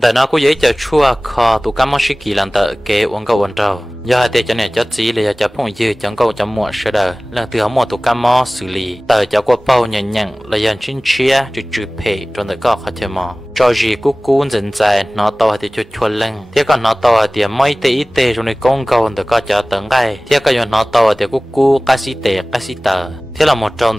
แต่น้ากูยัยจะชั่วคอตุกามาชิกีลันเตอเกวันก็วันเรายาเตจะเนี่ยจะจีเลยจะพ่งยืจังก็จะหมวดเสดเรื่องตัวหมวดตุกามอสุลีแต่จะกว่าเป้าหยังยังเลยยันชินเชียจุดจุดเพจนแต่ก็เขาเทมอจอจีกูกูนจินใจน้าตัวที่จุดชวนเล่งเที่ยก็น้าตัวที่ไม่เตอีเตจนในกงเก่าแต่ก็จะตั้งไงเที่ยก็ยังน้าตัวที่กูกูกสิเตกสิเตอเที่ยเราหมดจงแ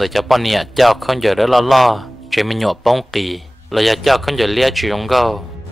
ต่จะปนเนี่ยเจ้าคนเยอะแล้วล่อเจมิหยวป้องกีเราจะเจ้าคนเยอะเลี้ย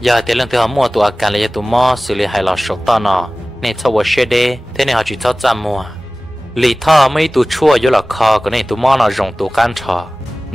ยาเตลังเธอมัวตัวอาการเลยตัวมอสิเลยให้เราชกตานอในทวเชเดเทในหาจิตจามัวลีท่าไม่ตัวชั่วยุหลักคอก็ในตัวมอนอรงตัวกันทอ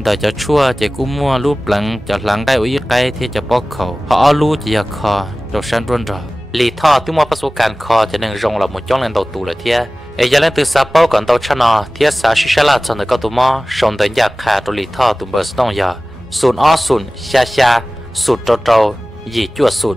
แต่จะชั่วจะกู้มัวรูปหลังจะหลังได้อุ้ยไกลที่จะปอกเขาพอเอาลูจะยาคอจบชั้นรุ่นรอลีท่าตัวมอประสบการณ์คอจะหนึ่งรงหลับหมดจ้องเล่นตัวตูเลยเทียเอยาเล่นตัวซาเปาก่อนตัวชนอเทียสาชิชลาชนก็ตัวมอชนแต่อยากขาดตัวลีท่าตัวเบอร์สต้องยาศูนย์อ้อศูนย์ชาชาสุดโตโต 以做顺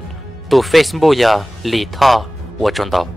tu Facebook ya lý thọ 我知道。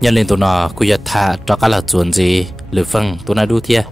nhân lên tụi nó cứ giờ thả cho các là chuẩn gì lựa phân tụi nó đu thia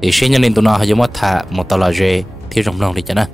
để xem nhân lên tụi nó hay mất thả một tàu là gì thì trong lòng đi chả nè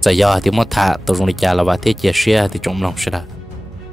giờ giờ thì mất thả tụi trong đi chả là và thế chia sẻ thì trong lòng sẽ là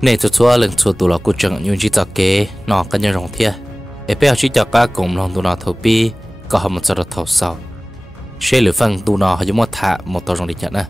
nên tụi chúa lên chúa tụi nó cứ chẳng những gì cho kế nó cái nhân rộng thia เอเปียชิจากกากลมลองตัวนาทปีก็หามันจะรทาวเศร้าเชื่อหรือฟังตัวนาเขาจะมาถะหมดตัวตรงนี้จ้ะนะ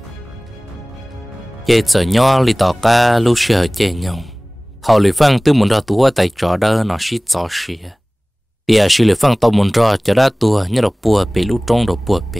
เจเจย่อลีต่อกาลูเชื่อเจยงเขาหรือฟังตัวมันรอตัวแต่จอเดอร์นอชิจอเชียเปียชิหรือฟังตัวมันรอจะได้ตัวเนี่ยเราปัวไปลูกจงเราปัวไป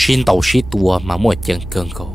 ชินตัวชิตัวมามั่วจังเกินเขา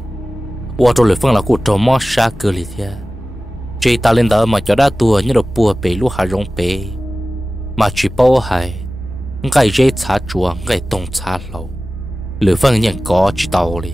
ว่าตัวหรือฟังเรากูจอมอชาเกลิเทียเจตาเลนเดอร์มาจะได้ตัวเนี่ยเราปัวไปลูกหารงไป mà chỉ bao hay ngay dễ trả chùa ngay đông trả lâu lữ phân nhận có chỉ tàu đi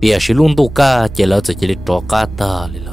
địa giờ luôn tu ca chỉ là chỉ là trò ca ta đi là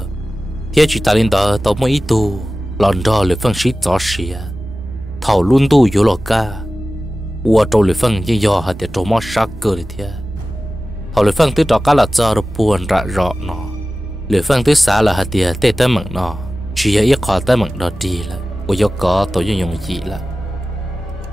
thế chỉ ta lên đó tàu mới tu lần đó lữ phân sĩ rõ sĩ thầu luôn tu yếu lo ca ua trâu lữ phân như do hạt để trâu mót sắc cơ đi thế thầu lữ phân tới trò cá là cho được buồn rạ rọ nó lữ phân tới xã là hạt tiền tê tới mặn nó chỉ là ít khó tới mặn đó đi lại 我要搞都要用意了。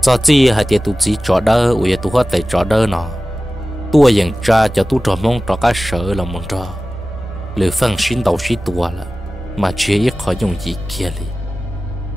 早知还得都只找到，我也都好得找到呢。多人家就都找梦找个手了梦着，刘放心都是多了，mà chỉ ít khó dùng gì kia đi.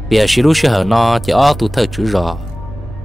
Bây giờ lúc sau nó thì ở tu thơ chữ rõ,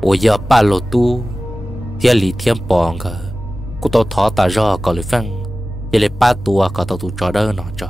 ở giờ ba lô tu, thì lý thiên bòn cơ, cô tao thọ ta rõ có lý phân, thì lý ba tua có tao tu cho đỡ nó cho.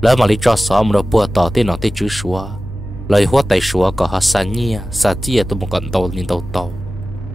Lỡ mà lý cho xó mà nó bùa tỏ tên nó tên chữ xóa, lời hoa tay xóa có họ sa nhia sa à, chia tôi một con tàu lên tàu tàu.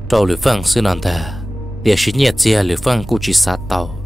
Trâu lưỡi phăng xưa anh ta địa sĩ nhia chia lưỡi phăng cũng chỉ sa tàu.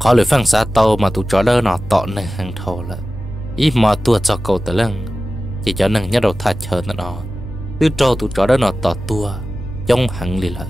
Khó lưỡi phăng sa tàu mà tụ chó đỡ nó tọ nên hàng thầu là ít mà tua cho cầu tới lưng, chỉ cho nâng nhớ đầu thà chờ nó tư trâu tụ chó đỡ nó tọ tua trong hẳn lì lại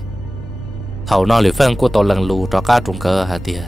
thầu nó lưỡi phăng của tàu lần lù cho cá trùng cơ hà tia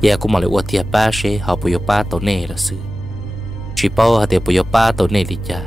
giờ cũng mà lửa thiệt ba sẽ họ bùi ba tàu nè là xưa chỉ bao hạt tiền bây giờ ba tổ này đi cha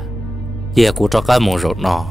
giờ cũng cho cái mồm rồi nọ,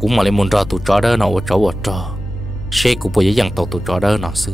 cũng mà lấy mồm cho tụ cho đó nọ ở chỗ ở chỗ xe cũng bây giờ dặn tổ tụ cho đó nọ xứ.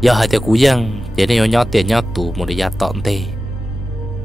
Giờ hạt tiền cũng dặn giờ này nhớ tiền nhớ tụ một cái tọn tê.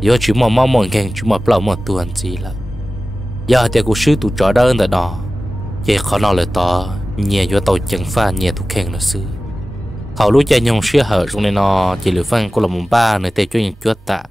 Giờ chỉ mà mong mong khen chỉ mà bao một tuần gì là giờ hạt tiền cũng sư tụ cho đó nọ đó giờ khó nào là to nhẹ vô tàu chẳng pha nhẹ tụ khen nọ xứ. Khẩu lúc chơi nhông xưa hở trong này nó chỉ lửa phăng cô là một ba nơi tây cho những chúa tạ.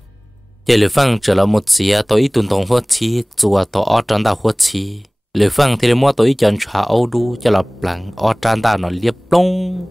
Chỉ lửa phăng trở lại một xía tôi ít tuần đồng hoa chi chùa tôi ở trong đảo hoa chi lửa phăng thì mua tôi ít chân trả âu đu cho là lặng ở trong đảo nó liệp lông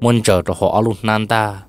muốn chờ cho họ luôn nan ta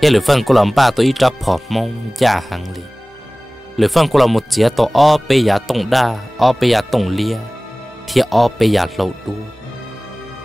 chỉ lửa phăng cũng làm ba tôi ít chấp họ mong gia hàng li lửa phăng cũng là một xía tôi ở bây giờ tổng đa ở bây giờ tổng lia thì ở bây giờ lâu đu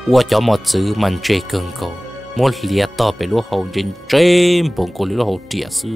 qua cho một chữ mình chơi cường cầu muốn lia to bị lúa hậu trên trên bụng của lúa hậu trịa sư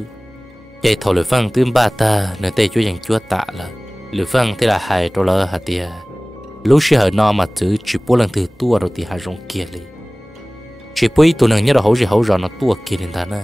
chạy thầu lửa phăng tương ba ta nơi tây chúa dành chúa tạ là. Lửa phăng thế là hai đô la hạt tiền lúc xưa hở no mà chữ chỉ bố lần thứ tua rồi thì hai rong kia đi chỉ bố tụi nàng nhớ là hậu gì hậu rồi nó tua kia nên ta nè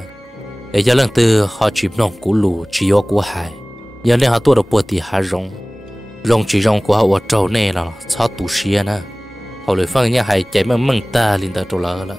để giờ lần thứ họ chỉ nong cú lù chỉ yo cú hai. Giờ nên họ tua được bố thì hai rong rong chỉ rong của họ ở trâu nè là sao tụ xia nè hậu lửa phăng nhá hai chạy mà măng ta liền ta đô la là.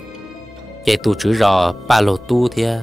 Chạy tụ chữ rò ba lô tu thế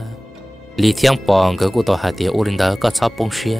lý thiang bòn cái cụ tàu hạt tiệt ô linh đó có sao bông xia.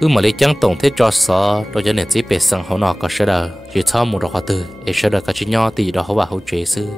Cứ mà lý chẳng tổng thế cho sợ, rồi cho nên chỉ bị sang hậu nọ có sợ đờ. Chỉ cho một đồ hoa từ để sợ đờ cái chuyện nhỏ thì đó hậu bà hậu chế sư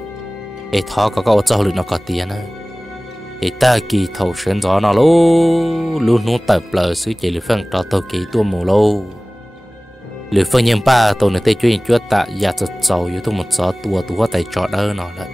để thọ có cái cho nó có tiền á để ta kỳ thầu sinh gió nó lô luôn luôn tập lờ sư chỉ lý phân cho tàu kỳ tua mù lô. Lý phân nhân ba, tàu này tây chuyên chúa tạ giả cho giàu yếu thông một gió tua tua tại trọ đơ nó lại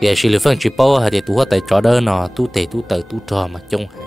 để xử lý phần chỉ bao hay để tu hoa tại trò đó nọ tu thể tu tự tu trò mà trông hay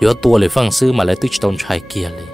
giờ tua lấy phần sư mà lấy tu trong trái kia lấy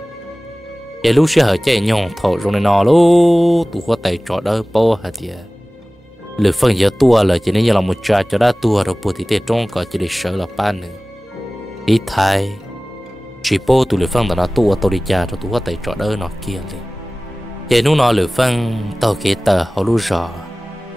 để lúc xưa hở chạy nhong thầu rồi nó lú tu hoa tại trò đó bao hay để lấy phần giờ tua là chỉ nên là một trà cho đã tua rồi bù thì để trong có chỉ để sợ là ba nữa đi thay, chỉ bao tu lấy phần là nó tua tôi đi cha rồi tu hoa tại trò đó nọ kia lấy vậy lúc nó lấy phần tàu kia tờ, họ lú rõ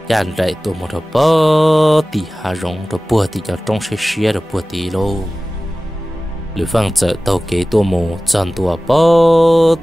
chàng chạy tụ một rồi bơ tì hà rong rồi bùa thì cho trong xe xe rồi bùa tì lô. Lữ phong chợ tàu kế tụ mù chân tụ bơ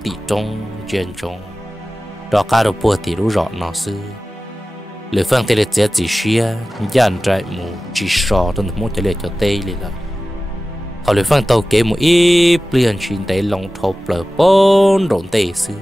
tì trong trên trong đó cả rồi bùa tì lũ rõ nó sư lữ phong tê lệ chế chỉ xe chàng chạy mù chỉ sò trong một cái lệ cho tê lên là. Họ lữ phong tàu kế mù ít liền xin để lòng thọ bờ bốn rộn tê sư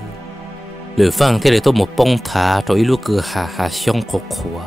lựa phân thế để tôi một bông thả rồi lúc cứ hà hà xong khổ khổ.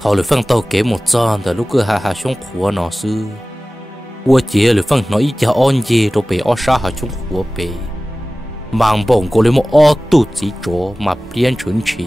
Họ lựa phân tàu kế một tròn rồi lúc cứ hà hà xong khổ nó sư qua chỉ lựa phân nói chả on gì rồi bị ở xa hà xong khổ bị mang bông cô lấy một ô tụ chỉ chỗ mà biến chuẩn chỉ.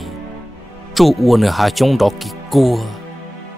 Chủ uốn hà xong đó kỳ cua.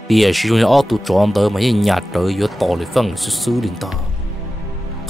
Bia sử dụng ô tô chọn tới mà nhà trời yếu to lại phân sự xử lý ta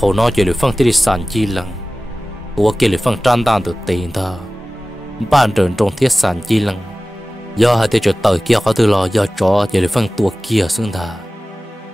họ nói chuyện lại phân thì sản chi lần. Của trang bàn trường trong thiết sản chi lăng. Do hai tiêu tới kia có từ lo, do cho chỉ được phân tua kia xưng thà.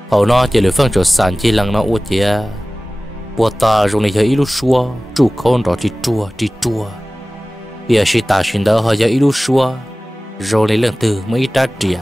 Hầu nó chỉ được phân chỗ sản chi lăng nó uất chia bùa ta dùng này cho lúc xua chủ con đó chỉ chua chỉ chua. Bây giờ ta xin đỡ họ cho lúc xua, rồi lấy lần từ mới ra tiền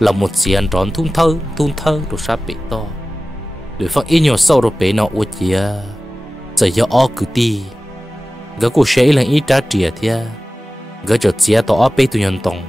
là một diện tròn thun thơ thun thơ, đồ sát bị to. Được phân ít nhiều sâu rồi bé nó uất chia giờ giờ o cứ ti gỡ cụ sẽ là ít trả trìa thì gỡ cho chia tỏ áp bê tu nhân tông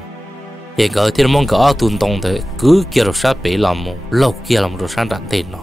hiện gỡ thì mong gỡ tuần tông thì cứ kia rồi sát bê làm một lâu kia làm rồi sang đạn tiền nó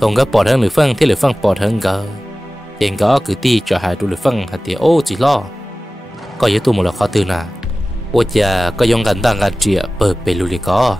tông gỡ bỏ thằng lưỡi phăng thì lưỡi phăng bỏ thằng gỡ hiện gỡ cứ ti cho hai đôi lưỡi phăng hạt tiền ô chỉ lo. Có yếu tụ một là khó tư nà. Ô chà, có dùng gần đang gần trìa, bờ bê lùi có.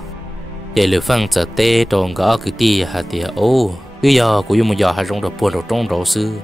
Để lưỡi phăng trở tê tông gỡ cứ ti hạt tiền ô. Cứ giờ cũng dùng một giờ hai rong đồ buồn đồ trong đồ sư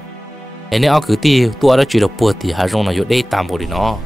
nên nên cứ ti, tua đã chỉ được bùa thì hà rong là dốt đây tạm bộ đi nó.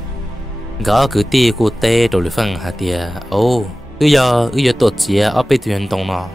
Gỡ cứ ti cô tê đồ lưỡi phăng hà tiề ô cứ giờ cứ giờ tuột gì ở bên thuyền tông nó.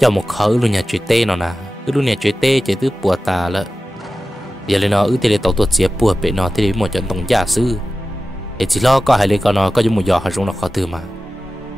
Cho một khẩu luôn nhà chuyện tê nó nè cứ luôn nhà chuyện tê chỉ thứ bùa ta lợ. Giờ lên nó, ư thì tê tàu tuột gì bùa bên nó thì một trận tông giả sư. Để chỉ lo có hai lên con nó, có dùng một giò hà rong là khó từ mà.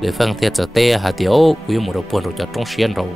Lưỡi phăng thiệt giờ tê hà tiề ô cứ một đồ buồn rồi cho trong xiên rồi.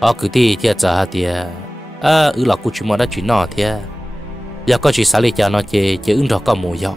Ở cứ ti thiệt giờ hà tiề à ư là cô chỉ mà đã chuyện nọ thiệt à. giờ có chỉ xả lì cho nó chơi chơi ứng đó có một dọ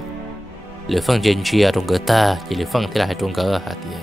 lửa phân trên chia à, trong cái ta, chỉ lửa phân thế là trong cái hạt tiêu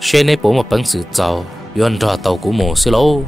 xe này à. bố một bằng sự giàu yon ra tàu của mồ xí lâu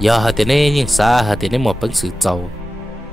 giờ hạt tiêu này nhưng xa hạt tiêu này một bằng sự giàu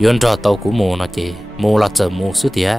yon ra tàu của mồ nó chơi mồ là chờ mồ xứ thiệt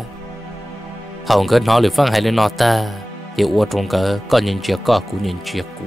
hồng cái nó lửa phăng hay lên nó ta thì uo trong cái có nhìn chia có cú nhìn chia cú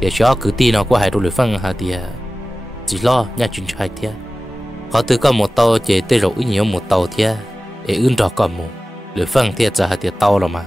để cho cứ tin nó có hai đôi lửa phăng hà thì chỉ lo nhà chuyện chạy thế họ từ có một tàu chỉ tới rồi nhiều một tàu thế để ưng đó có một lười phăng thế giờ hà thì tàu rồi mà.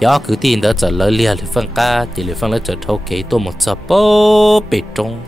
Gió cứ tin đó trở lỡ lia lười phăng ca, chỉ lười phăng lỡ trở thâu kế tôi một giờ bố bể trong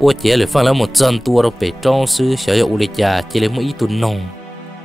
ô chế lười phăng lỡ một chân tua đâu bể trong sư sở hữu lịch già, chỉ lấy một ít tuần nồng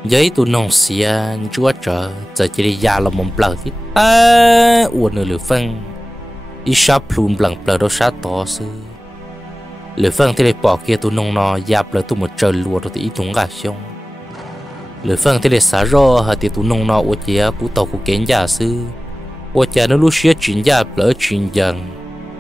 giấy tuần nồng xìa, chúa trở giờ chỉ lấy già là một bờ thì ta uổng nửa lửa phân ít sắp luôn bằng bờ đó sát to sư lửa phân thì để bỏ kia tu nông nó giáp là tu một trời lùa rồi thì ít chúng cả xong lửa phân thì để xả rô hả thì tu nông nó ô chia cú tàu cú kén giả sư. Ô chia nó lúc xưa chuyển giả lỡ chuyển dần.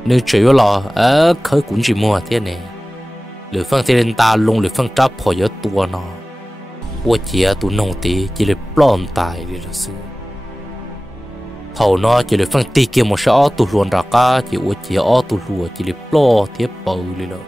Nếu chịu lò ở khởi cũng chỉ mua thế này lửa phân thì lên ta luôn lửa phân tráp hồi ở tua nó ô chia tu nông tí, chỉ để plon tài đi rồi sư thầu nó chỉ được phân tích kia một số tụ luôn ra cả chỉ uống chỉ ở tụ lùa chỉ được lo thiết bầu đi rồi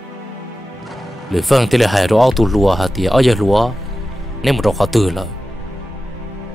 lưỡi phân thì là hai rõ tụ lùa hạt thì ở giờ lùa nên một đồ khó từ rồi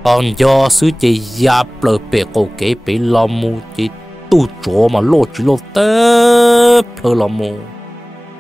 còn do sứ chỉ giáp lời bể cổ kế bể lo mu chỉ tu chỗ mà lo chỉ lo tớ lời lo mu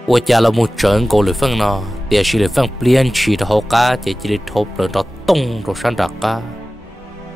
ô cha là một trận cổ lưỡi phân nó thì chỉ lưỡi phân plien chỉ thầu cá chỉ chỉ được thầu lời nó tung rồi sang đặt cá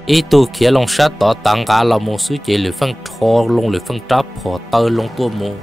ý tu kia long sát tỏ tăng cả là một số chế lửa phân thô long lửa phân tráp họ tơ long tua mù.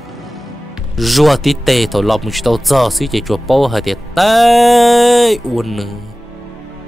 Rùa tí tê thổ lọc một chút dơ xí chế chùa bố hơi tiệt tê, uôn nữ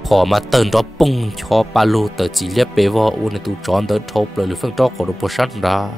họ mà tần đó bung cho ba lô tờ chỉ liếc bế vò, uôn tu tròn tớ thốt lời lửa phân tráp của đồ bố sát ra.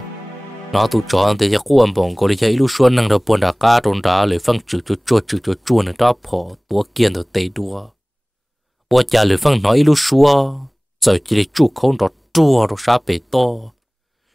Nó tu tròn tớ cho cuộn bổng có lý chế lúc xuân năng đồ buồn đá ca tròn ra lửa phân trừ cho chua trừ cho chua nữa tráp họ tua kiên tớ tê đua Ủa chả lửa phân nói lúc xuân giờ chỉ để chủ không đó chua rồi sao bị to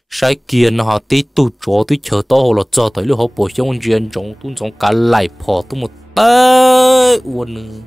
sai kia nó họ tí tu chỗ tí chờ to họ là cho tới lúc họ bổ sung duyên trong tuôn trong cả lại phò tu một tê uốn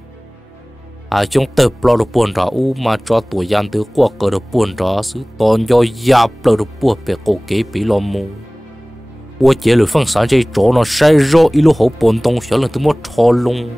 à chúng tập lo được buồn rõ u mà cho tuổi gian từ qua cờ được buồn rõ sự toàn do giáp lo được buồn về cổ kế bị lo mù 我姐了放山这chỗ nó sai rõ一路好半东小人都没超龙。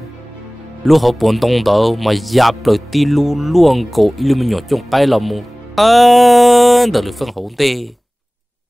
lúc họ bồn đông đó mà dạp rồi ti lu luồng cổ ilu mình nhỏ trong tay là một tân từ lực phân hậu tê.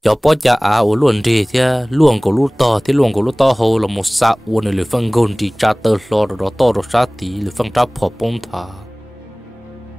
Cho bó cha à ở luôn gì thế luôn cổ lúc to thế luồng cổ lúc to hồ là một xã uôn ở lực phân gôn chỉ cha tơ lo, rồi đó to rồi xa tí lực phân tráp họ bông thả.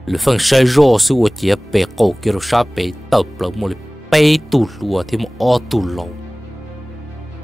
Lực phân sai rô sư ở chế bề cổ kia rồi xa bề tập là một lực bê tù lùa thế một o tù lâu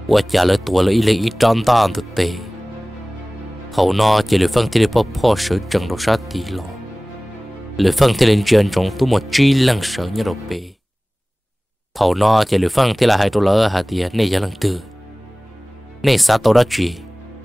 và trả lời tuổi là ý lệ ý tròn tàn thực tế hậu no chỉ lựa phân thì lựa po sở trần đồ sát tỷ lọ lựa phân thì lên trên trong tu một chi lăng sở như đồ bể thầu no chỉ lựa phân thì là hai đồ lỡ hà tìa à, này giá lăng tư. Này sát tàu đã chỉ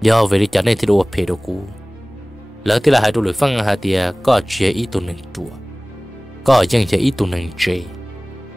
do về đi chả này thì đồ bể đồ cũ. Lỡ thì là hai đồ lựa phân hà tìa à, có chế ý tu nâng chùa. Có dân chế ý tu nâng chế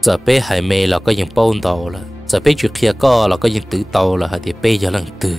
giờ bé hai mê là có dân bông tàu là, giờ bé chuyện kia có là có dân tử tàu là hà tìa bé giá lăng tư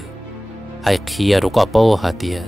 hay kia rồi có bao hả tia.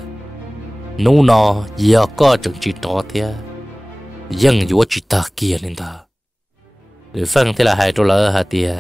Nô nọ giờ có chừng chỉ trò tia. Dân dũa chỉ ta kia lên ta. Để phân thế là hai trò lỡ hả tia.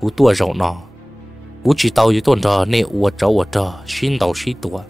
Cú tua rộng nọ cú chỉ tàu dưới tuần trò nè ua trò ua trò, xin tàu xin tua.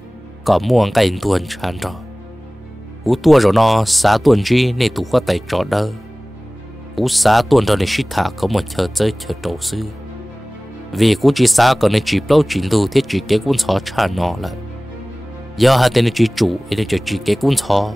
Có muôn cái tuần chán trò. Cú tua rồi nọ xá tuần chi nè tụ có tài trò đơ. Cú xá tuần trò nè xin thả có một chờ chơi chờ trầu xưa vì cú chỉ xa còn nên chỉ bao chỉ lưu thế chỉ kế quân chó cha nó là do hai tên chỉ chủ nên cho chỉ kế quân chó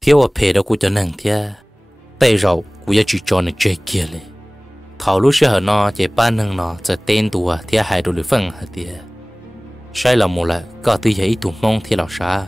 thiếu ở phe đó cú cho nàng thia. Tay rầu cú giờ chỉ cho nên chơi kia lên thảo lúc xưa nó chỉ ba nàng nó จะ tên tù à, thia hai đồ lưỡi phẳng hả thia. Sai là một là có tư giấy tụ mong thia lão xa.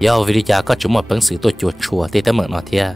Do vì cha có chúng một bản sự tôi chuột chùa thế tới mượn nó thia.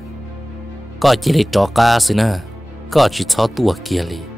Có chỉ để trò ca xí nữa có chỉ cho tua à kia liền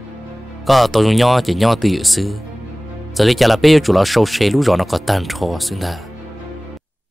có tổ dùng nhau chỉ nhau tự sư giờ lấy chả là bây giờ chủ là sâu xe lú rõ nó có tàn trò xứng đà.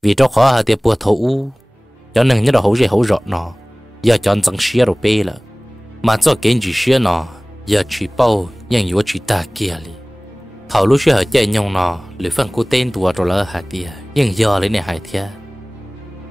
Vì cho khó hà tiệp bùa thấu cho nên nhớ là hấu dễ hấu rõ nó, giờ chọn chẳng xia rồi bê là mà cho kiến chỉ xia nó, giờ chỉ bao nhưng yếu chỉ ta kia li thầu lúc xưa chạy nhau nó lấy phần cô tên tua rồi là hà tiệp nhưng giờ lấy này hải thiệt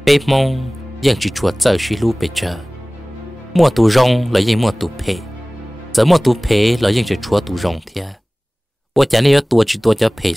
bê mong nhưng chỉ chuột giờ xí lú bê chờ mua tù rong lấy gì mua tù phê giờ mà phê cha này chỉ phê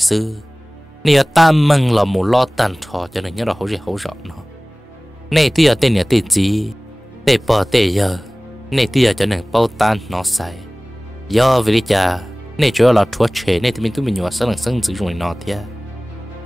này tam tàn cho nên nó này nhà gì giờ này cho nên bao tan nó sai do vì này này mình mình rồi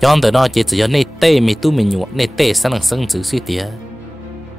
cho nên chỉ chỉ cho này tê mình tu mình nhua này tê sáng sáng chữ suy thia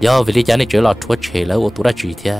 do vì cha này chủ là chúa chế ô tu ra chữ thia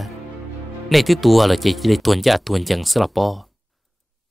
này thứ tua là chỉ để tuần giả tuần chẳng sơ là bo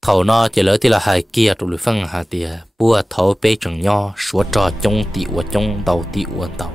thầu nó chỉ lỡ thì là hai kia trụ lưỡi phân hà tiề bua thầu bê chẳng nho số trò trong tị của trong đầu tị của đầu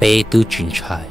bê tư chuyện trai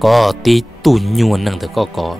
có tí tu nhu năng được có có.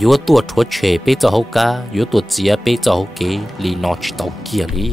Yếu tua chúa chế bê cho hậu cá yếu tua chia bê cho hậu kế lì nó chỉ tàu kia lì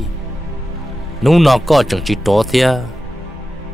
nếu nó có chẳng chỉ đó thế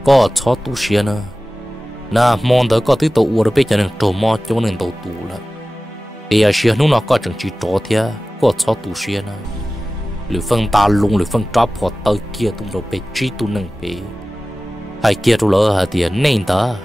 có cho tu xia nữa na mong đỡ có thứ tổ uo được bây giờ nên trổ mò cho nên tổ tù là bây giờ xưa nó có chẳng chỉ trổ thia, có cho tù xưa na lửa phân ta lung lửa phân trap họ tới kia tung đồ bị trí tu nâng bị hai kia tu lỡ hà tiền nên ta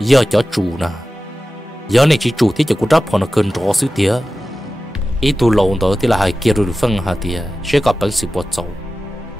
giờ cho chủ na giờ này chỉ chủ thì cho cô trap họ nó cần rõ sự tiền ít tu lâu đó thì là hai kia rồi phân hà tiền sẽ gặp bằng sự bỏ dầu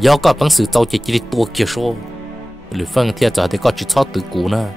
giờ gặp bằng sự dầu chỉ chỉ tua kia số. Lửa phân thì giờ thì có chỉ cho tự cũ na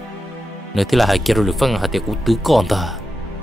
nơi thế là hai kia rồi phân hạt tiệt cũng tứ con ta.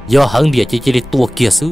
Do hắn địa chỉ chỉ tua kia sư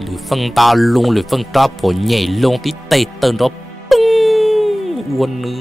lửa phân ta luôn lửa phân ta phổ nhảy luôn tí tay tên đó. Bung! Uốn nữ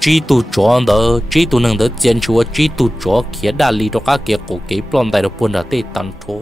chỉ tu chó đó chỉ tu nâng đó chiến chúa chỉ tu chó kia đa lý đó cá kia cổ kế plon tay đó buồn đã tê tan thô.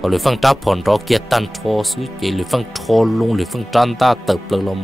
Và lửa phân ta phổ đó kia tan thô xứ, chỉ lửa phân thô luôn lửa phân trăn ta tập lơ lơ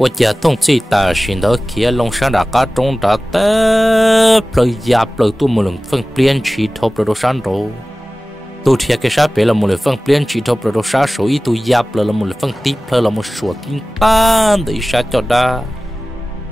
我家通知他寻到起龙山大家中大的，不呀不都没人分辨起头不都山头。tôi thì cái sát bé là một lời phân biến chỉ thâu pro sát số ít tôi giáp là một lời phân tiếp là một số tin tan để sát cho đa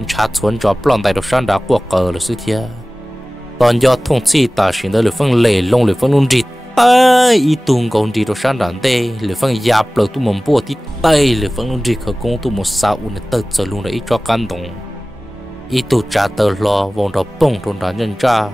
sát chuẩn cho plon tại đồ sát đã qua cờ là sự thia toàn do thông chi ta xin được lời phân lệ long lời phân luôn rít ta tung công đi đồ sáng đàn tê. Lửa phân giáp lửa tu mầm bùa tí tay lửa phân luôn đi khởi công tu một sao u nè tớ trở luôn để ít cho căn tổng ý tu trả tờ lo vong ra bông trong ra nhân cha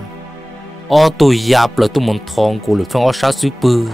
ô tu giáp lửa tu mầm thong của lửa phân ô sát suy bư.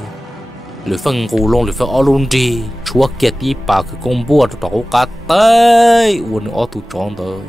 Lửa phân gù luôn lửa phân ô luôn đi chúa kia tí bà khởi công bùa đồ đồ cá tê u nè ô tu chọn tờ.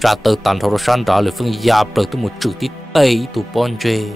Trả tờ tàn thầu đồ sáng đàn lửa phân giáp lửa tu một chữ tí tay tu bon chơi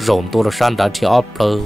rộn tôi là san đã thì áp lơ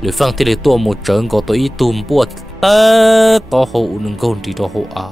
lưỡi phăng thì để tôi một trận, có tôi tùm bùa tớ to hộ nâng gôn thì to hộ à.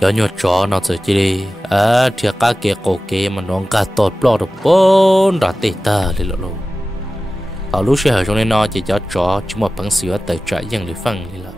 Giờ nhớ chó nó sẽ chỉ đi. À thì các cái cổ kế mà nó cả tọt bò được bốn đã tê ta lên lộ ở lúc xưa trong này nó chỉ cho chó chúng mà bằng sữa tới trại dân lưỡi phăng lên là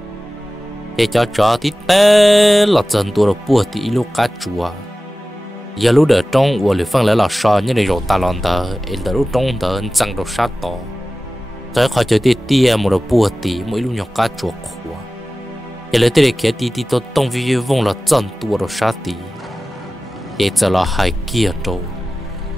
để cho chó thì té là chân tôi được bùa thì lúc cá chùa giờ lúc đợi trong vừa lì phân lấy là so như này rồi ta lon tờ in tờ lúc trong tờ chẳng đồ sát to tới khỏi chơi tiệt tia một đồ bùa tí mỗi lúc nhọc cá chuột khua giờ lấy tiệt kia tí tí tôi tông vi vong là chân tua đồ sát tí giờ giờ là hai kia trâu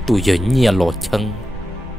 tụ giờ nhia lọ chân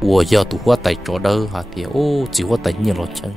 ủa giờ tụ hoa tay chỗ đỡ hả thì ô chỉ hoa tay nhia lọ chân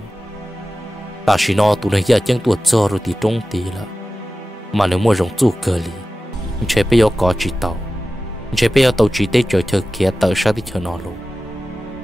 ta chỉ nó tụ này giờ chân tụ cho rồi thì trong tí là mà nếu mua giống chu cờ liền 个哩。chế bây giờ có chỉ tàu chế bây giờ tàu chỉ để chờ chờ kia tàu sao đi chờ nó luôn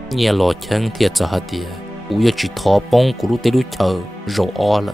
nhà lò chân thì chờ hết đi u giờ chỉ thọ bông của lúc tới lúc chờ rồi o了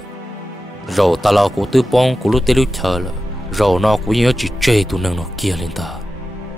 rồi ta lo của tư bông của lúc tới lúc chờ了rồi nó cũng nhớ chỉ chơi tụ năng nó kia lên ta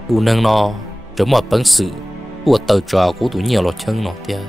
tụ năng nó trở mà bắn sự của tàu trò của tụ nhà lò chân nó tia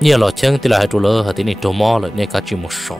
nhà lò chân thì là hai tụ lơ hai tí này trâu mò là nên cả chỉ một sọ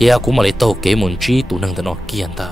ya cũng mà lấy tàu kế một chi tụ năng nó kia ta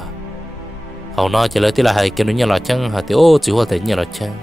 Hầu nó chỉ lấy tí là hay cái nó nhà là chăng hả thì ô, chỉ hoa thấy nhà là chăng.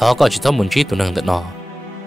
Đó có chỉ thấu muốn chi tụ năng được nó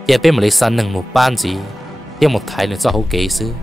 giờ bên mà lấy san năng một ban gì tiếp một thái nữa cho hậu kế sư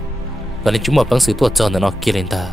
và nên chúng một bằng sự tuột tròn nó kia lên ta.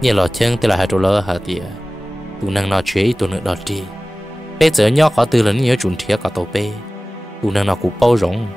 Nhà là chăng thì là hai đô la hả thì tụ năng nó chế tụ năng đó đi. Bây giờ nhỏ có từ là nhớ chuẩn thiệt cả tàu bê. Tụ năng nó cũng bao rộng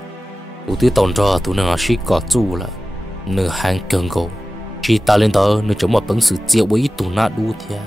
tụ tư tồn cho tụ năng nó chỉ có chủ là nửa hàng cường cầu chỉ ta lên đó, nửa chúng một bằng sự chiếu với tụ nát đu thiệt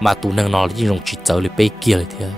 mà tụ năng nó chỉ dùng chỉ chờ lấy bê kia lại thế?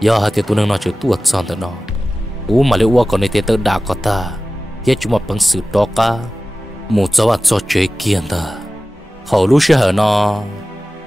Giờ hạt tụ năng nó chỉ tuột son từ nó u mà lấy uo còn này tơ đã có ta. Thế chúng mà bằng sự đó cả một số vật cho chơi kia ta họ lúc sẽ hở nó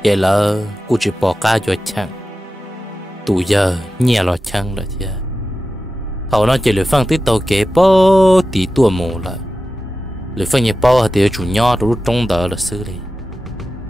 giờ là cô chỉ bỏ cả cho chăng tụ giờ nhẹ lo chăng rồi thế họ nó chỉ lấy phăng tới tàu kế bó tí tua mù lại. Lấy phăng nhẹ bao hai tiêu chủ nhỏ rồi trong đó là xử lý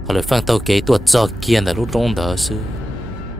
họ lại phang tàu kế tuột cho kia là lúc trong đó sư.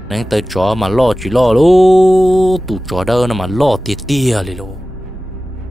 Nên tới chó mà lo chỉ lo lú tụ chó đó nó mà lo tiệt tia lì lô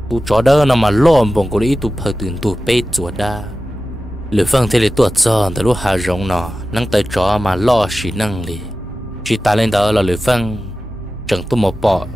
tụ chó đó nó mà lo bông có đi tụ phơi ตื่น tụ bê chùa đa. Lửa phang thế lì tuột cho là lúc hà rong nó năng tới chó mà lo chỉ năng lì. Chỉ ta lên đó là lửa phang, chẳng tụ một bỏ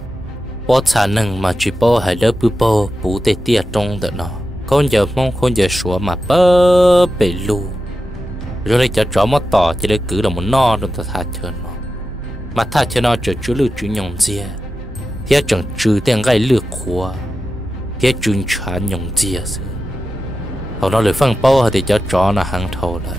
bỏ xa năng mà chỉ bỏ hai đứa bự bỏ bù tê tia trong đó nó con giờ mong con giờ sủa mà bơ bể luôn rồi lấy cho chó mất tỏ chỉ để cứ là một no đồng ta thả chờ nó. Mà thả chờ nó chờ chú lưu chú nhộng dìa. Thế chẳng trừ tiền gai lược khóa thế chuyên trả nhộng dìa à sư họ nó lấy phăng bao thì cho chó nó hàng thầu lại.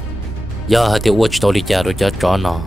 Giờ thì watch tôi đi chờ rồi cho chó nó.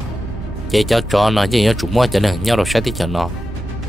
Chỉ cho chó nó chỉ nhớ chủ mua cho nên nhau rồi sẽ đi cho nó.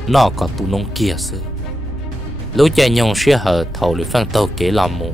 Nó có tụ nông kia sư lúc chạy nhộng sẽ hở thầu lấy phăng tàu kế làm mù.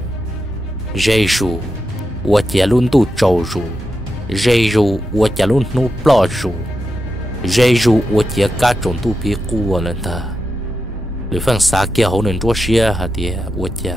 Dây 我家luôn tu trâu ru dây ru 我家 luôn nu plo ru dây ru 我家 cá trộn tu bị cua lên ta lưỡi phăng xa kia hậu nên chúa xia hả địa 我家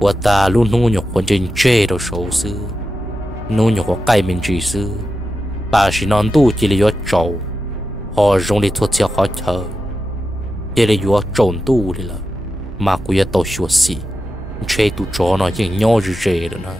我 ta luôn nu nhục quan trên chê đồ sầu sư nu nhục có cái mình chỉ sư bà chỉ non tu chỉ là do trâu họ dùng để thuốc chiếc họ chờ chỉ là do trộn tu đi là mà cũng tàu xua xì chơi tụ chó nó chỉ nhau rì rì rồi nó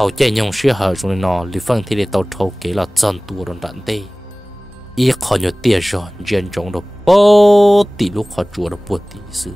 Hậu chế nhông xưa hở rồi nó lý phân thì để tàu thâu kế là chân tụ đòn đạn tê. Ý khó nhớ tiền rồi dân trong đó bố tỷ lúc khó chùa đó bố tỷ sư.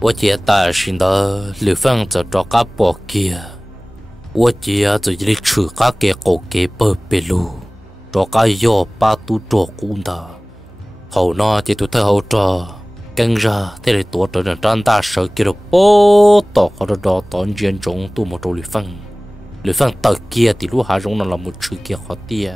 Bố chế ta xin đó lý phân cho cho các bộ kia. Bố chế cho lý trừ các cái cổ kế bờ bê lù. Cho cái yo ba tu trò cũng đó hậu nó chỉ tu thơ hậu trò, căng ra thế là tổ trưởng nên trang ta sợ kia được bố tỏ họ đó đó tón dân chúng tu một trò lý phân lửa phan tờ kia thì lúa hạ rung nó là một chữ kia khó tia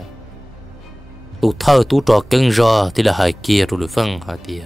tụ thơ tụ trò cân ra thì là hai kia rồi lửa phan hạ tia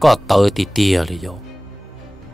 có tờ thì tia là do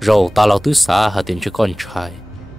rồi ta lão tứ xã hạ tiền cho con trai.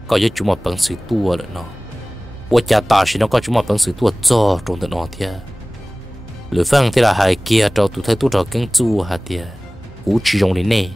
Có cho chúng mà bằng sự tua là nó. Và cha ta thì nó có chúng mà bằng sự tua cho trong tận nó thia lửa phan thì là hai kia trò tụ thơ tụ trò cân chu hạ tia cú chỉ rung này nè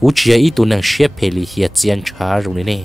cú chỉ ấy tụ năng xếp hệ lý hiệt diễn trả rung này nè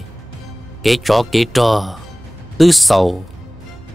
cái chó cái chó tư sầu.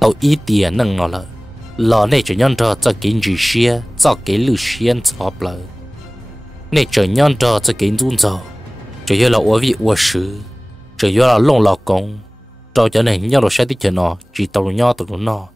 Tàu ý tiền nâng nó lợ. Lò này chỉ nhon trò cho kiến gì xia, cho cái lư xuyên chọp lợ. Này chỉ nhon trò cho kiến run dầu chỉ yêu là uo vị uo sứ. Chỉ yêu là lông lò công trò cho này nhau đồ sai tí chờ nó chỉ tàu nhau tàu nó no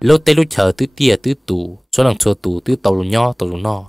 lô tê lô chờ tứ tia tứ tù, số lần số tù tứ tàu lô nho, tàu lô no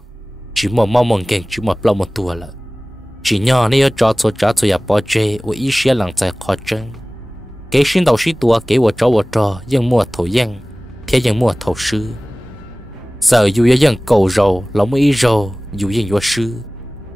chỉ mà mau mong kẹn chỉ mà plau một tua lợ. Chỉ nho này cho cho cho cho ya bỏ chê ở ý xe lằng chạy khó chân cái dù đầu sĩ dân cầu rầu, lòng ý rầu, dù dân vô sư.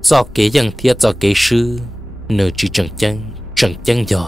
Do kế dân thiết, do kế sư nửa chỉ trần chân trần chân giờ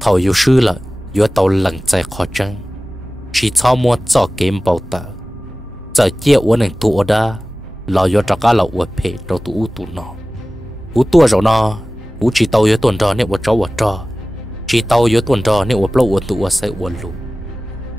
thầu yêu sư là yêu tàu lần chạy khó chân chỉ cho mua, cho kế bảo tờ. Giờ chia uốn tu ở đó lo yêu cho cả là uốn phê tu u tu nó u tu rồi nó u chỉ tàu yêu tuần đó nên uốn cho uốn cho chỉ tàu yếu tuần đó nên uốn lâu uốn tụ uốn sai uốn lù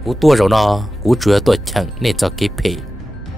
cú tua rồi nó, cú chúa tuổi chẳng, nên cho cái phê.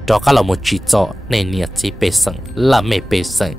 Cho các là một chỉ cho nên nhiệt chỉ bề sừng là mẹ bề sừng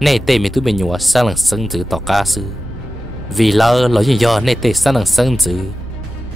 nên tê mình tụi mình nhua sang lần sinh chữ tỏ ca sư vì lỡ lỡ như do, nên tê sang lần sinh chữ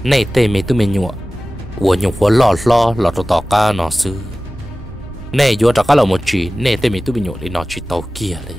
nên tê mình tụi mình nhọ của nhung của lò lo lò tàu tàu ca nó sư nên vô cho các là một chỉ, nên tê mình tụi mình nhọ để nó chỉ tàu kia đấy.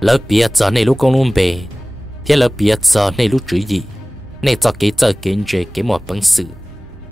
Lỡ bia giờ này lúc con luôn bề thế là bia giờ này lúc chữ gì. Này cho cái cho cái gì cái một bằng sự.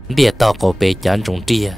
Địa tàu có bề chán trong địa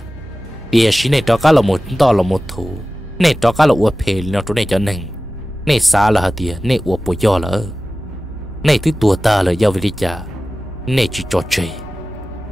địa sĩ này cho cá là một đó là một thủ này cho cá là uổng phê nó chỗ này cho nên này xa là hả địa này uổng bồi do là này thứ tua ta là giao về cha này chỉ cho chơi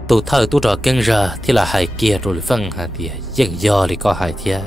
tụ thơ tụ trò kinh ra thì là hai kia rồi phân hà địa, dân do thì có hai thia.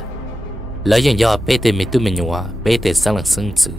Lấy dân do bê tê mình tụi mình nhua bê tê sang lần sinh tử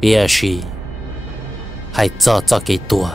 địa sĩ hay cho cho cái tua.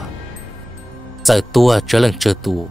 Giờ tua trở lần chờ tù.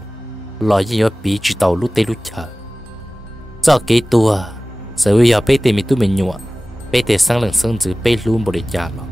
Lo gì nhớ bị chỉ tàu lúc tê lúc chờ. Cho cái tua. Giờ bây giờ bây tê mình tụi mình nhua bây tê sang lần sang tử bây luôn bộ để trả lo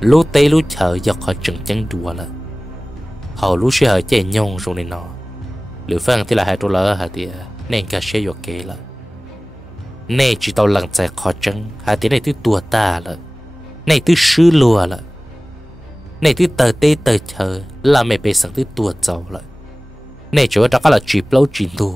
lú tê lú chờ giờ họ chừng chân đùa là họ lú sẽ ở chạy nhông rồi nên nó lửa phăng thì là hai đô la hả thì nên cả xe vô kế là này chỉ tàu lần chạy khó chân hả thì này thứ tua ta là này thứ sư lùa là ในที่เตอเต้เตเธอละไม่ไปสังที่ตัวเจ้าเลยในจุดก็ละจีบเล่าจีนดู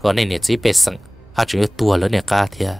ก็ในเนี่ยจีไปสังอาจจะตัวแล้วเนี่ยกาเทีย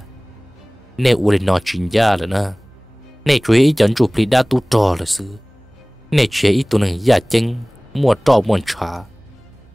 ในอุลินอจินยาเลยนะในจุดอีจันจูปลีดาตุจอเลยซื้อในเชียอีตัวหนึ่งยาเจงมัวจอมวนชา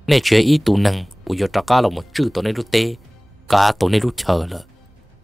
ในเชียอีตัวหนึ่งอุยตะก้าเราหมดชื่อตัวในรุเตกาตัวในรุเชอเลย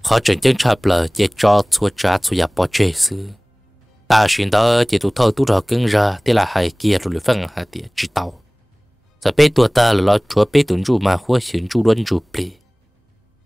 ขอจนเจ้งชาเปล่าเจจอชัวจ้าชัวยาปอเจซื้อ ta xin đó chỉ tụt thâu tụ rò cứng ra thế là hai kia rồi phân hai tiền chỉ tàu. Giờ bé tua ta là lo chúa bé tuấn chủ mà hua xin chủ đuôn chú plì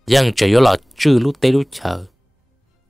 nhưng chỉ có là chữ lúc tây lúc chờ.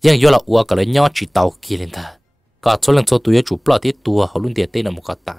Nhưng có là uo cái lấy nhau chỉ tàu kia lên ta. Có số lần số tụi chủ plọ thế tua, họ luôn tiền tây là một cái ta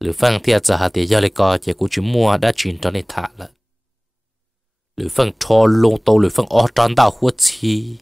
lữ phân thì giờ hai tiền giờ lại có chỉ có chú mua đã chuyển cho này thả là lữ phân cho luôn tô lữ phân ở trong đảo hua chi.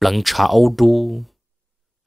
Lăng cháo đu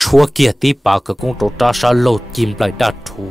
chúa kia tí bà cái công trâu ta sa lô chim lại đa thú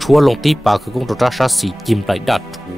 chúa lông tí bà cái công trâu ta sa xì chim lại đa thú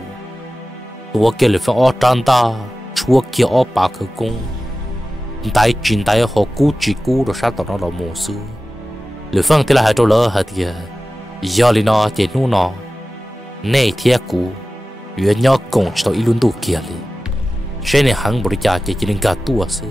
tôi kia lại phải ở trang ta, chúa kia ở bà cái công đại chuyện đại họ cú chỉ cú rồi sao tổ nó là mồ sư lửa phăng thế là hai trâu lỡ hả thì giờ lên nó chỉ nu nó nay thiệt cú. Lửa nhỏ cổng cho tao ít luôn đủ kia đi xe này hắn bồi đi chả chỉ chỉ nên cả tua xí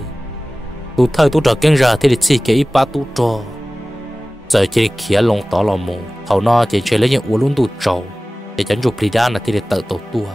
tu thơ tu trò kinh ra thì chỉ cái ba tu trò. Giờ chỉ kia lông tỏ lò mù, thầu nó chỉ chơi lấy những uống luôn tu trầu để chấn chụp đi đan là thì tự tổ tua.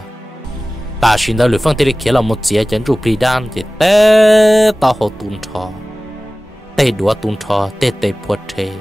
Ta xin đâu lựa phong thì kia là một chỉ chấn chụp đi đan thì té tao hồ tuôn trò. Té đũa tuôn trò té té phật thế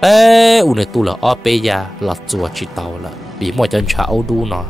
ê u này tu là o bê ya là chùa chỉ tàu là, bị mọi chân chả ô đu nó.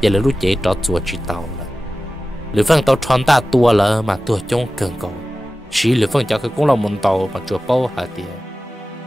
Giờ là lúc chế trò chùa chỉ tàu là. Lựa phong tao tròn ta tua là mà tua trong cường cầu chỉ lựa phong cháu cái cũng là một tàu mà chùa bao hả tiền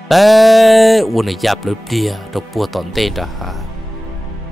ê u này giáp lựa bia đồ bùa tòn tên ra hả?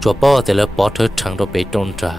Chùa bao thì là bỏ thơ chẳng đồ bể trôn ra.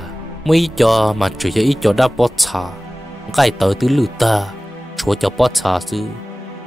Mấy cho mà chỉ cho ít cho đã bỏ xả cái tới từ lửa ta, chúa cho bỏ xả chứ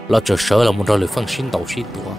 lo chờ sợ là một rồi lửa phong sinh tàu sinh tua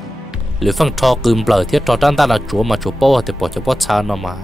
lửa phong cho cơm bờ thiết cho tan ta là chúa mà chúa bao thì bỏ cho bỏ xả nó mà.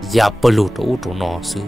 Giáp bờ lụt đủ chỗ nó chứ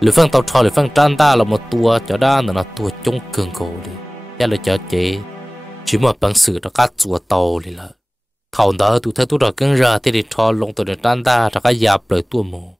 lửa phân tàu tròn, lửa phân tan ta là một tua cho đa là tua chống cường cổ đi ya là cho chế chỉ một bằng sự đó các chùa tàu đi là thầu đó tụ thấy tụ đó cưng ra thì đi tròn lông tụ được tan ta cho các ya lời tua mù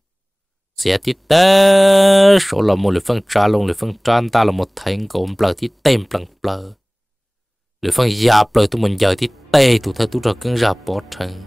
sẽ tít tế số là một lượt phân trả lông lượt phân tràn ta là một thành cổ, bờ thì tem bằng bờ lượt phân giáp lời tụi mình giờ thì tê tụ thơ tụ đó cưng ra bỏ thành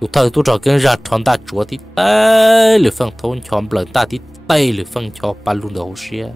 tụ thơ tụ đó cưng ra tròn ta chùa thì tê lượt phân thôn chọn lời ta thì tay lửa phân cho ba luôn đầu xia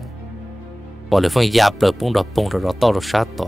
bỏ lửa phân giáp lửa bông đỏ bông rồi to rồi sát to.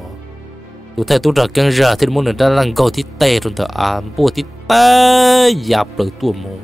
Tụi thơ tụi trò cưng ra thì muốn người ta lăng cầu thì tê trong thở ám à, bùa thì tê giáp lửa tua mù.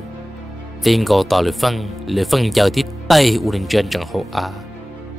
Tiền gò tỏ lửa phân lửa phân giờ thì tay u đình chân chẳng hộ à.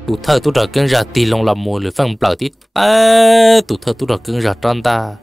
Tụ thơ tụ trở cơn ra thì lòng làm mù lửa phân bờ thì tay tụ thơ tụ trở cơn ra trong ta.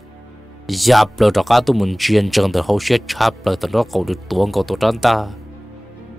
Giáp lửa trọ cá tụ mình chuyên chân từ hậu xét chắp lửa tận đó cầu được tuồng cầu tụ trong ta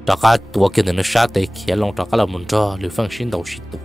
trả cá tuồng kia nó sát tê kia lòng trả cá là mình cho. Lửa phân xin đầu xin tụ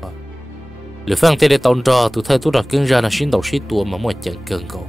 lửa phân tê để tông cho tụ thơ tụ trở cơn ra là xin đầu xin tụ mà mọi chẳng cần cầu.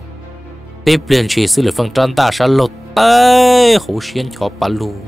Tiếp liền chỉ sự lửa phân tròn ta sẽ lột tay hồ xuyên cho bà luôn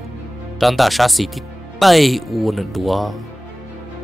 trong ta sát xì thì tay u nè đùa.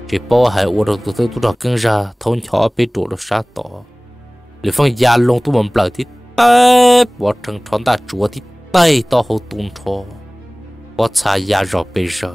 Chỉ bỏ hai u đồ tụi tụi đó cưng ra, thôn chó bị tụi được sát tỏ. Lì phong gia lông tụi mình bờ thì tay, bỏ thằng trong ta chúa thì tay to hậu tung thọ bỏ xa gia rõ bây giờ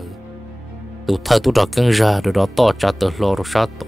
tụ thơ tụ đó cưng ra đồ đó to trả tờ lo rồi sát tỏ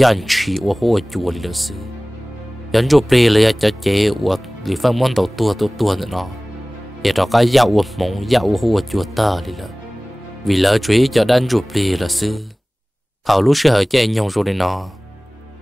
yan chỉ u hô chùa lì sư yan chụp bê lấy cho chế u lì phân môn tàu tua tua tua nữa nó để cho cái dạo mong dạo hô chùa ta lì là vì lỡ truy cho đan chụp bê là sư. Thảo lúc sẽ hở chạy nhông rồi nó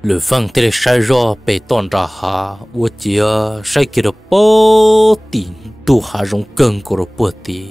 lửa phân thì sai rõ bê tôn ra hà ua chia sai kia được bó tiền tu hà rong cân của được bó tì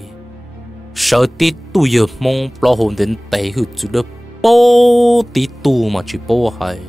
sợ tí tu giờ mong lo hồn đến tệ hụt chú được bố tí tu mà chỉ bố hay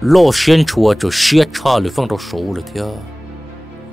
lo xuyên chùa cho xia cha lửa phân đồ số rồi thia.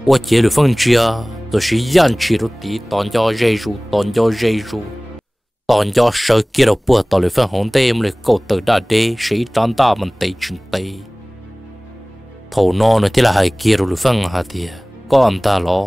Ua chia lửa phân chia, tôi sẽ yan chỉ tí tòn cho dây ru tòn cho dây ru. Tòn cho sợ kia đâu bữa tao lại phân hồn tê mà cổ tự đã đê, sĩ tròn ta mình tê chân thầu nó thì là hai kia rồi phân hả thì có anh ta lo.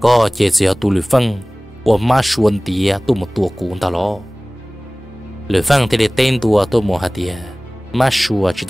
Có chế gì tu lười phân của má xuân tía tu một tua cũ ta lo lười phân thì để tên tua tu má chỉ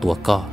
tua có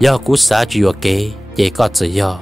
giờ cú xã chỉ ở kế chỉ có chỉ giờ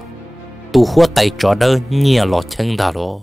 tu hoa tay cho đỡ nhia lọ chân đà lo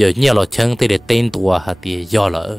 giờ nhia lọ chân thì để tên tua hả thì lỡ.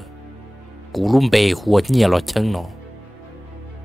Cú luôn bề hoa nhia lọ chân nó.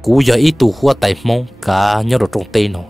Cú giờ ít tu hoa tay mong cả nhớ được trong tên nó.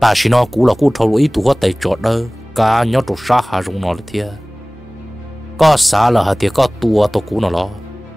Ta chỉ nó cú là cú thâu ít tu hoa tay cho đỡ cả nhớ được sát hà rung nó là thiệt có xả là hà thì có tua tổ cũ nó lo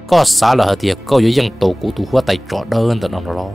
có xả là hà thì có dưới dân tổ cũ tu hóa tay trọ đơn tận nó lo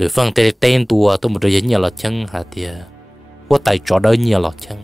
lửa phân tên tên tua, tôi một đôi nhà là chân hà thì hóa tay trọ đơn nhiều là chăng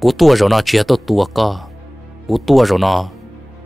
cú tua rồi nó chia tôi tua co. Cú tua rồi nó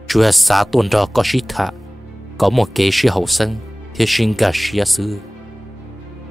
chưa xã tuần đó có sĩ thạ có một kế sĩ hậu sinh thì sinh cả sĩ sư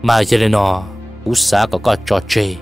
mà giờ nó cú xã có có trò chơi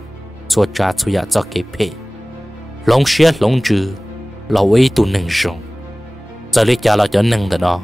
cho cha cho ya cho kế phê long xia long chữ lâu ấy tu nâng rong giờ lấy cha là cho nâng đó nó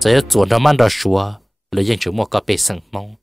giờ chuẩn nó mang đó xua lấy những chữ một cái bề sừng mong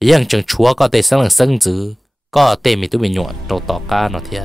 những chữ chúa có thể sang lần sinh chữ có tê mi tu bị nhọn trâu tỏ ca nó thia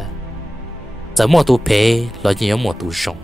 giờ mua tu phê lo nhiều mua tu sống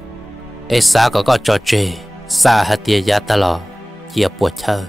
ê xa có có trò chơi xa hạt tiền giá ta lo chia bùa chờ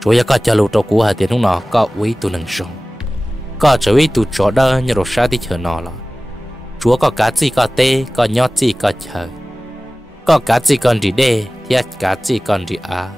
chủ yếu có chờ lụt trâu cũ hạt tiền lúc nó có uy tu nâng sống có trở về tụ chỗ đó nhờ đồ xa đi chờ nó là chúa có cá gì có tê, có nhót gì có chờ. Có cá gì còn gì đê, thì cá gì còn đi à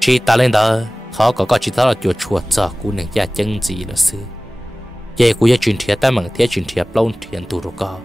chỉ ta lên đó họ có có chỉ đó là chuột chuột cho cú nâng gia chân gì là sư. Vậy cú gia truyền thiệt ta mừng thiết truyền thiệt lâu thiện tu rồi có.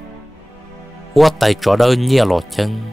Hoa tay chỗ đó nhiều lọt chân.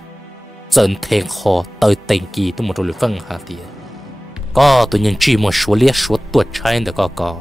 Dần thèn khó tới tình kỳ tôi một rồi phân hạ tiền có, tôi nhận chỉ một số liệt số tuột trái được có có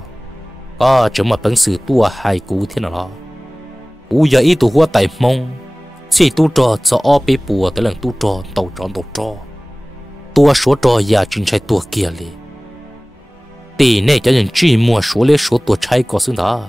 có chỉ một bằng sự tua hai cú thế nào đó. Cú giờ ít tu hoa tay mong chỉ tu trò cho ở bê bùa tới lần tu trò, tàu tròn tàu trò. Tua số trò giờ chính chạy tua kia liền tỷ này cho những chi mua số liệt số tuột chạy có xứng đó.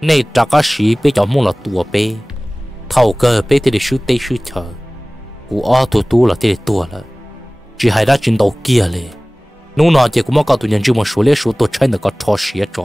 Này trả cái sĩ bây giờ mua là tua bê thầu cơ bê thì để sư tê sư chờ cú ở tu tu là thì để tua là chỉ hay đã chiến đấu kia liền nú nọ chỉ cũng mong có tụi nhân chú mà số lẽ số tổ chơi được có thọ xía trò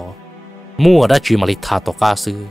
mua đã chỉ mà lịch thà tổ cá sư.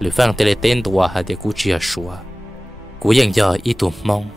Lữ phang tê lê tên tụa hà để cú chia số cú dành giờ ít tụi mong.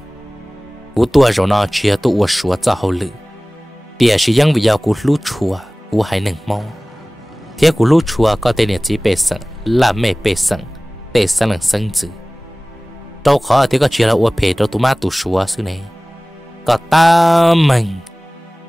Cú tua rồi nọ chia tụi uất số cho hậu lữ. Bia sĩ dân bây giờ cú lút chùa cú hay nâng mong. Thế cú lút chùa có tên là chỉ bê sẵn là mẹ bê sừng, tê sừng lần sân chữ. Đâu khó thì có chia là uất phê đâu tụi má tụ số sư này. Có ta mình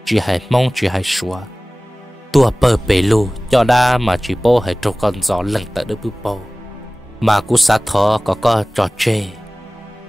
chỉ hay mong, chỉ hay xóa. Tua bờ bể lù cho đa mà chỉ bố hay trâu con gió lần tới được bưu bố mà cú sát thó có có trò chê.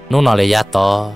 Nó nói là giá to.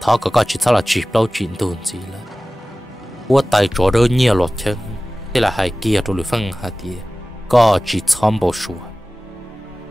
Thó có có chỉ thọ là chỉ bao chuyện tồn gì là ua tay chỗ đỡ nhiều lọt chân. Thế là hai kia rồi lưỡi phân hạt tiền có chỉ chăm bầu xua.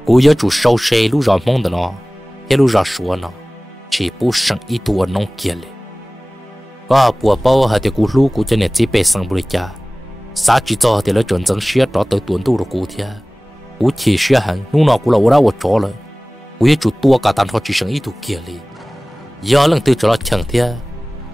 Cú nhớ chủ sâu xe lúc rõ mong được nó. Thế lúc rõ xua nó. Chỉ bố sẵn ít tùa nông kia lên có à, bùa bao hà thì cú lú, cú cho nên chỉ bề sang bùi cha sa chỉ cho thì lấy chuẩn chân xia đó tới tuần tu rồi cú thia. Cú chỉ xia hẳn nung nào cú là ura ở chó rồi cú ye chủ tua cả tam thọ chỉ sang ít tu kia li giờ lần tư cho là chẳng thia.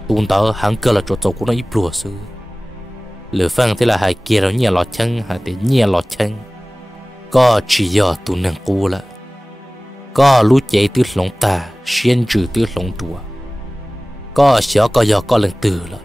Tuần đó hẳn cơ là chỗ chỗ cú nó ít bùa sư lửa phăng thế là hai kia rồi nhẹ lọt chân hay thì nhẹ lọt chân. Có à, chỉ giờ tuấn nàng cú là. Có à, lú chạy từ lòng ta xuyên trừ từ lòng chùa có xó có giờ có lần từ là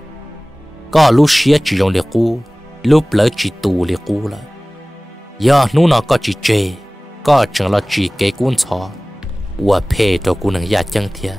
có lúc xía chỉ dùng liệt cú lúc lỡ chỉ tù liệt cú là giờ nu nó có chỉ chê, có chẳng là chỉ cái cuốn chó. Và phê cho cú năng gia chân thiệt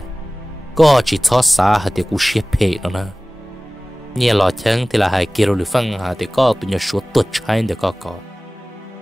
có chỉ chó xa hả thì cú xía phê đó nè. Nhẹ lọ chân thì là hai kia rồi phân hả thì có tụi nhỏ số tuột trái để có có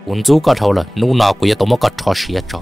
cuốn chú có thầu là nu nó cũng tụi nó có chó xía chó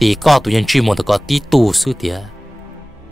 thì có tụi nhân chuyên môn thì có tí tù sư thiệt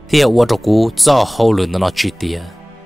thì ở chỗ cũ cho hậu lưng nó chỉ tiền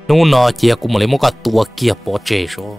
nếu nó chỉ cũng lấy một cái tua kia bỏ chế rồi.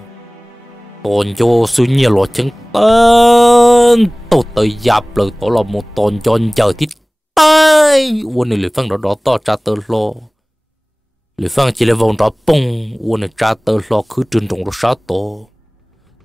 Tồn cho suy nghĩ lo chân tên tôi tới giáp lời tôi là một tồn cho chờ thì tay. Quân này lưỡi phân đó đó to cha tơ lo lưỡi phân chỉ là vòng đó bông quân này cha tơ lo cứ trừng trọng đó sát tổ.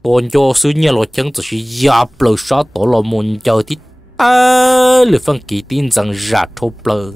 Tồn cho suy nghĩ lo chân chỉ giáp lời sát tổ là một chờ thì tay. Lưỡi phân kỳ tin rằng giả thô lời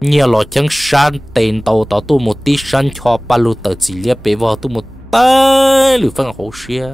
nhiều lo chân san tiền tàu tàu tu một tí san cho ba lô tờ chỉ liệt bề vào tu một tay lữ phân hậu xia.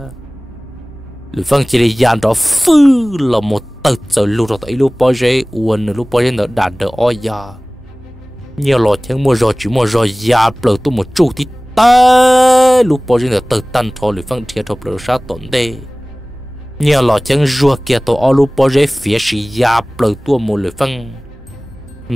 Lữ phân chỉ để dàn đó phư là một tờ giờ lù rồi tới lô bao giờ uốn lô bao giờ nó đạt được oi ya. Nhiều lo chân mua rồi chỉ mua rồi ya bờ tu một chút thì tay lô bao giờ nó tờ tan thọ lữ phân thiệt thọ bờ sát tổn đây nhiều lo chân rùa kia tổ ao lô bao giờ phía sĩ ya bờ tu một lữ phân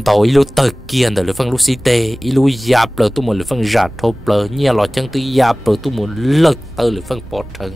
tàu ilu tờ kia phăng phân lúc tê ilu giáp lờ tu một lửa phân giả thô lờ, nhia lọ chân tư giáp lờ tu một lực tờ lửa phân bỏ thân.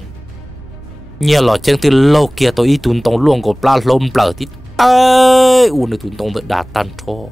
Nhia lọ chân tư lâu kia tôi ý tuần tông luôn của pla lôm lờ thì ai u nơi tuần tông đã đạt tan thô.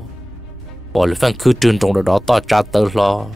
Bỏ lửa phân cứ trường trong đó to cha tờ lo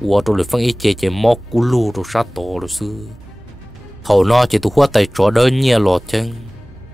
ua tôi lửa phân ý chế chế móc cú lu rồi sát tổ rồi sư thầu nó chỉ tu hoa tay chó đơn nhia lọ chân.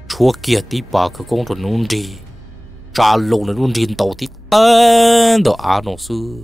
Chúa kia tí bà cứ công rồi nôn đi trả lụng là luôn rin tàu thì tên đó à nó sư.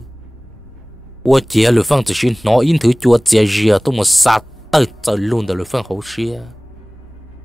Ủa chị phong chỉ xin. Nói in thứ chúa chị rìa tôi một sát tới tới luôn đó lữ phong hậu xia.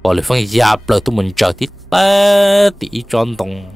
Và lữ phong giáp lời tôi mình chờ thì tê tí tròn đồng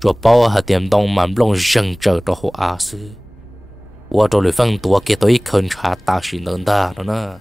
chúa bao hạt tiệm đồng mà lòng rừng chờ đó hộ à sư. Ủa rồi lữ phong tua kia tôi khẩn trả ta xin đơn ta đó nè.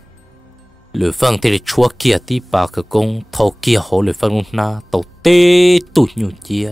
Lữ phong thì chúa kia tí bà cái công thâu kia hộ lữ phong na, tàu tê tụt nhiều chia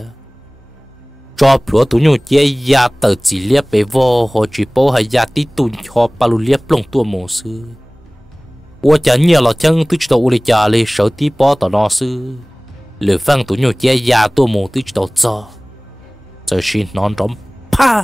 cho plúa tụ nhu chế ya tờ chỉ liếp bề vô hồ chỉ bố hay ya tí tụ cho palu lu liếp lông tua mồ sư. Ua chả nhiều là chân tôi chỉ tàu uli chả lì sợ tí bó tờ nó sư. Lửa phăng tụ nhu chế ya tua mồ tôi chỉ tàu cho. Giờ xin non trống pa.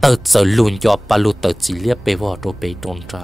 Tờ giờ luôn cho palu tờ chỉ liếc bề vò đồ bề tròn trà.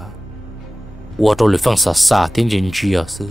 Wo đồ lưỡi phăng xả xả thiên trình chia sư.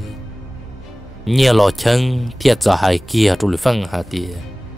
Nhẹ lò chân thiệt giờ hai kia đồ lưỡi phăng hà tiề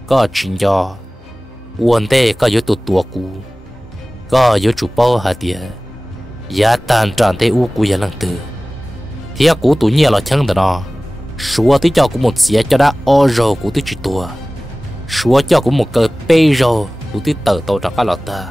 có chuyện cho uốn đề có yếu tụ tua cú, có yếu chủ bao hà tiề giá tàn tràn thế u cú, giá lăng tử, thiệt cú tụ nhẹ lò chân đó số tí cho cũng một xía cho đã ô rồi cú tí chỉ tua số cho cũng một cờ bê rồi cú tí tờ tàu cho các lọt ta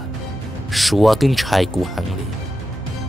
số tin trai cú hàng đi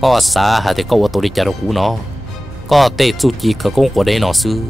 có xa hà thì có ô tô đi chả đâu của nó có tê chú chỉ khởi công của đây nó sư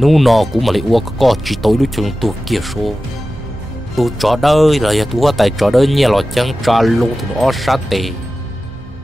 nu nó cũng mà lại uo có chỉ tối lúc chừng tu kia số tu trò đời là tu hoa tại trò đời nhẹ lọt chân trà luôn thì nó sát tệ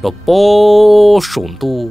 rồi bố sủng tu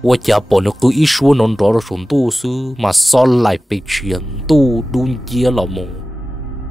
我家把那个一说能找到什么事，嘛少来被钱都doen接了么？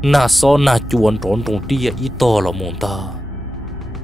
那少那专专种地一到了么的。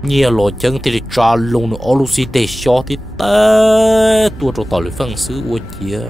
nhiều lo chân thì trả luôn ở lúc xí để cho thì ta tua cho tao lấy phân xứ của chia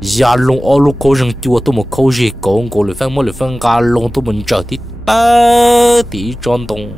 Dạ giả lông ô lúc câu rừng chùa tôi một câu gì cổ cổ lưỡi phân mỗi lưỡi phân, gà lông tôi mình trở thì ta tí tròn tông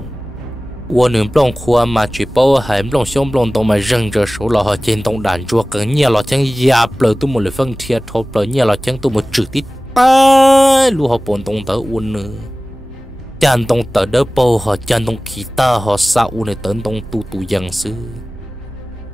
wo nương plong khua mà chỉ bao hàm plong xong plong tông mà rừng trở số là họ trên tông đàn chùa cỡ nhà lọ chẳng giả dạ, plờ tôi một lưỡi phân thiệt thọ plờ nhà lọ chẳng tôi một chữ tí ta lu họ bồn tông tới uốn nữa chan tông tới đỡ bao họ chan tông khí ta họ sao uốn này tới tông tu tu giang sư.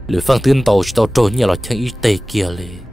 Lưỡi phân tiên tàu chỉ tao trốn nhà lọ chẳng ít tề kia liền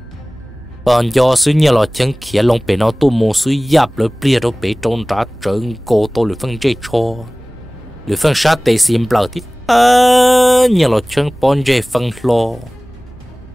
bọn do sư như là chân kia lòng bể nó tu mô sư giáp lưỡi bia đâu bể trôn trả trơn cô tôi lưỡi phăng chơi cho. Lưỡi phăng sát tê xiêm bờ thì à như là chân bon dây phăng lo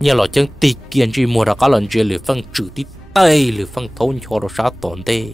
như là chân tì kiên chỉ mua ra cả lần chơi lưỡi phăng trừ tít tay lưỡi phăng thôn cho nó sát tổn tê.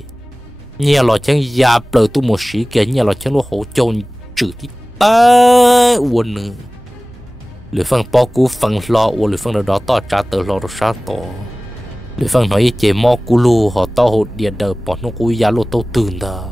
Nhà lò chân ya bờ tu một sĩ kia, nhà lò chân lo hỗ trôn trừ tí ta quên nữa lưỡi phân bao cú phân lo của lưỡi phân đó to trả tờ lo đó sát to để phần nói chế mò cú lù họ to hụt điện đờ bỏ nó cú giá lô tâu tường ta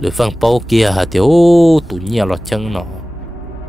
Để phần bao kia hà thiếu tụ nhà lọt chân nó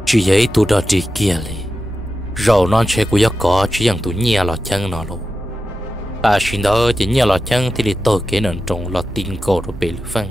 Chỉ giấy tụ đờ trì kia lì. Rầu non xe của giấc có, chỉ dặn tụ nhà lọt chân nó luôn ta xin đó chỉ nhà lọt chân thì để tổ kế nền trồng lọ tin cổ rồi bể lửa phân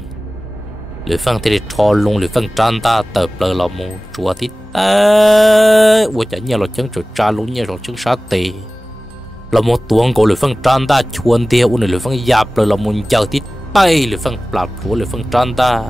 lửa phân thì để trò luôn lửa phân tràn ta, tờ bờ lọ mù, chùa thì ta ua chả nhà lọt chân rồi trà luôn nhà lọt chân sát tì là một tuồng cổ lưỡi phăng trăn ta, chuồn tiêu u này lưỡi phân dạp rồi là một chào tít tay lưỡi phăng plạt của lưỡi phăng trăn ta.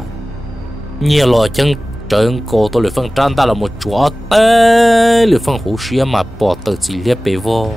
Nhiều lo chân trơn cổ tôi lưỡi phân trăn ta là một chúa tê lưỡi phăng hồ sĩ mà bỏ từ chỉ liếc bề vô.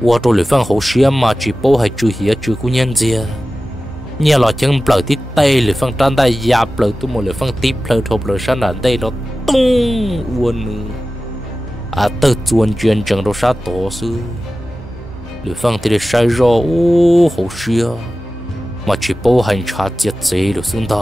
Và tôi lưỡi phân hữu sĩ mà chỉ bố hay chưa hiểu chưa cũng nhân gì nhiều lo chân plạt tít tay lưỡi phăng trăn ta dạp rồi tôi một lưỡi phăng tít plạt thô lưỡi sẵn ở đây, nó tung uốn à tự chuồn chuyên chẳng đâu sát tổ sư. 事，了份的晒热哦好事啊，嘛只包系查节节了生的，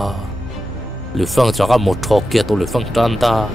了份就个冇错嘅到了份站的。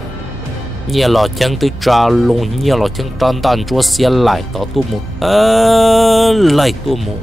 nhiều lò chân tới trà luôn nhiều lò chân tròn tàn chúa xe lại đó tu một ơ lại tu một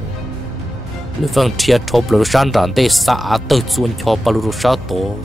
lưỡi phần thiệt thộp lưỡi san đàn tê xã tới chuồn cho bà lưỡi sa tổ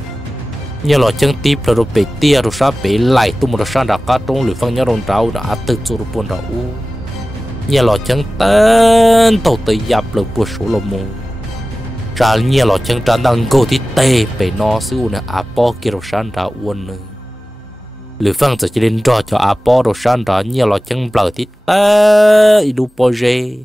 nhiều lò chân tiếp lưỡi bể tia lưỡi sa bể lại tu một san đà cá trong lưỡi phần nhớ rồng trâu đã tới chuồn lưỡi buồn u nhà lò chân tên tàu tới dạp lực bùa số lò mù. Ra nhà lò chân tràn đang go thì tê bể nó xứ nè à bỏ kia lưỡi sàn ra uôn nữa lửa phăng sẽ chỉ đến trò cho à bỏ đồ sàn ra nhà lo chân bờ tít à đủ bao dê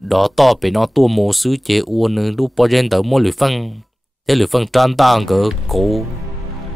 đó to bị nó tua mồ sư chế uôn nữa đủ bao dê tới mua lửa phăng thế lửa phăng tràn ta gỡ cố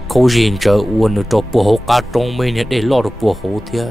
cố riêng chờ uôn nữa cho bùa hậu cá trong mình để lo được bùa hậu thế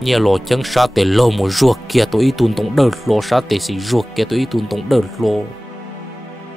nhà lo chân sa để lo một ruột kia, tôi ít tuân tông đợt lo sa để xì ruột kia, tôi ít tuân tông đợt lo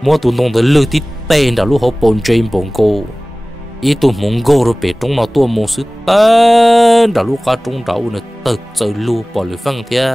mua tuân tông tới lư tít tên đã lúc họ bồn trên bồn cô. Ít tụ mong gô rồi bể trong nó tua mong sự tên, đã lúc cá trong đầu nữa tật tự lu bỏ lưỡi phăng thia.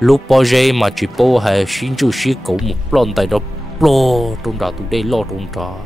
Lu bỏ dây mà chỉ bỏ hay xin chú sĩ cổ một lon tay đó lo trong đầu tụ đây lo trong đầu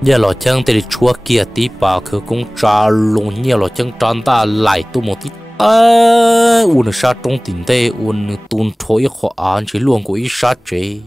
nhà lo chân thì chúa kia tí bà cứ cũng trả luôn nhà lo chân tròn ta lại tu một tí à uốn sa trong tình thế uốn tuôn thôi khó ăn chỉ luôn của ít sát chế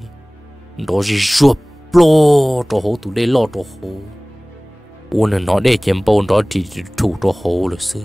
đó là ruột lo cho hổ tụ đây lo cho hổ 我能拿那件包拿地土着好了噻。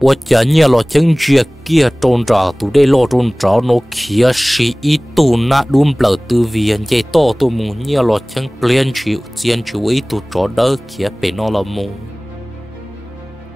我家你了经济kia trôn trà tụ đây lo trôn trà nó kia sĩ ít tụ nát đúng bờ tư viên vậy to tụ muốn như lo chẳng liền chịu chiến chịu ít tụ trà đỡ kia bên nó là mù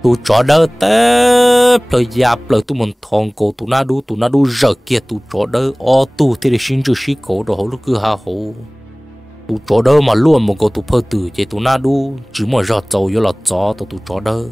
Tu chó đỡ té lời giáp, lời tu muốn thong cổ tu na đu, tu na đu giờ kia tu chó đỡ. Ô tu thì để xin chữ sĩ cổ đồ lúc cứ hà hổ. Tu chó đỡ mà luôn một cổ tu phơ tử vậy tu na đu. Chỉ mà giờ trâu vô là chó tu tu chó đỡ.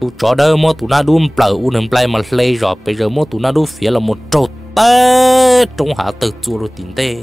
Tu chó đỡ mà tu na đu bờ u nâng play mà lây rồi bây giờ mà tu na đu phía là một trâu tê trong hạ từ chua rồi tiền tê.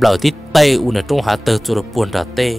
Bờ thì tê u nâng trong hạ từ chua rồi buồn ra tê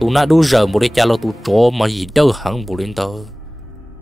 tu na đun giờ một cái cha lo tu chó mà gì đâu hẳn bù lên tơ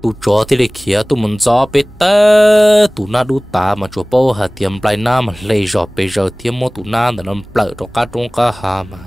tu chó thì để kia tu muốn gió bê tê tu na đun ta mà chua bao hạ tiệm play na mà lây rồi bây giờ tiệm mua tu na để nó bờ cho cá trong cá hà mà.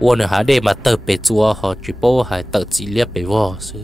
U nâng hạ đây mà tơ bê chua họ chỉ bao hạ tơ chỉ liếc bê vô sư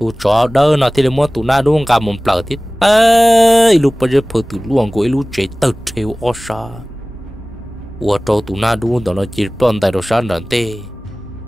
tu chó đỡ nó thì mua tu na đúng cả một lợt thì ê lúc bây giờ phải tu luôn của lúc chế tơ treo ở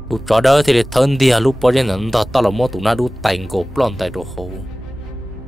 ลูจอดที่เด็กเทินเดียลูปอยันนั้นตลอมอตุนาดูแต่งกบล้อนแต่ตัวเขา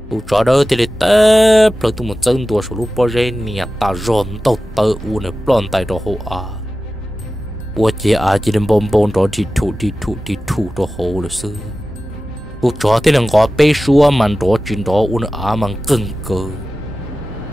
ลูจอดที่เด็กเต้ปล่อยตัวมันจนตัวสูลูปอยันเนี่ยตาร้อนตเตออูเนปล้อนแต่ตัวเขาอะว่าเจ้าจีนบอมบอมตัวที่ถูที่ถูที่ถูตัวเขาเลยซื้อลูจอที่หลังก็ไปชัวมันตัวจีนตัวอูเนยอามันกึ่งเกิน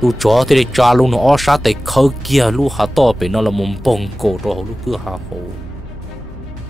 ลูจอที่ด็กจ้าลูนอ้อชาแต่เขาเกียลูหาต่อไปนั่นละมุมปองโกตัวเลูกเกือหาเข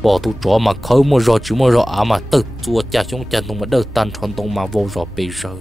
bỏ tu chó mà khơi mua rồi chỉ mua rồi á mà tự chua cha chúng cha tung mà đỡ tan tròn tung mà vô rồi bây giờ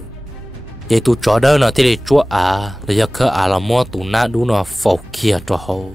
vậy tu chó đó nó thì chúa à để giờ khơi à là mua tu na đủ nó phổ kia cho hậu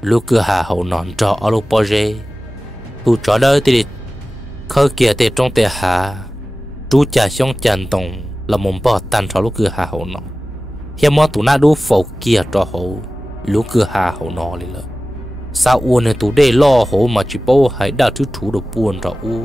lúc cứ hà hậu nón cho ở lúc bao giờ tu chó đó thì khơi kia để trong tề hà. Chú cha chúng chân tung là muốn bỏ tan cho lúc cứ hà hậu nó hiện mua tu na đủ phổ kia cho hậu lúc cứ hà hậu nó rồi sao uôn này tụ đây lo hổ mà chỉ bao hãy đào thứ thủ được buồn ra u?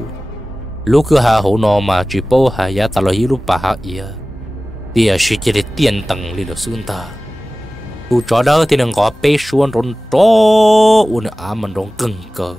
Lúc cứ hà hổ nó mà chỉ bao hãy ya ta lo hi lúc bà hạ ia địa sĩ chỉ để tiền tầng lì được xương ta. Tụ cho đó thì đừng có bê xuân rôn tró uôn á mình rôn cưng cờ.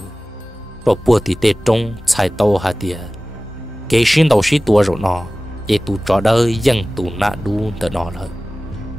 Rồi bùa thì tê trung chạy tàu hà địa cái à. xin đầu sĩ tua rồi nó chỉ tu chó đỡ dân tu nạ đu tờ nó rồi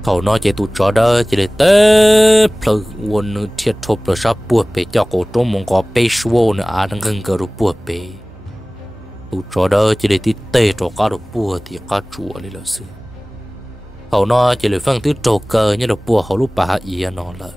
thầu nó chỉ tu trò đó chỉ để tế plơ quân thiệt thộp là sao bùa bể cho cổ trong mong có bê xua nữa à đang gần cờ rồi bùa bể. Tu trò đó chỉ để tí tê trò cá rồi bùa thì cá chùa đi là sư thầu nó chỉ để phân tứ trò cờ như là bùa hậu lúc bà ý à, nó là.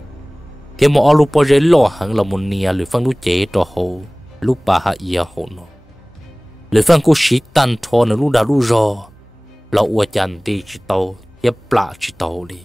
Thế mà ở lúc bao giờ lo hẳn là một nia để phân lúc chế trò hồ lúc bà hạ ý à, hậu nó. Lệ phan cô sĩ tan thọ nó lúc đã lúc rò. Lão ua chăn đi chỉ tàu hiệp lạ chỉ tàu đi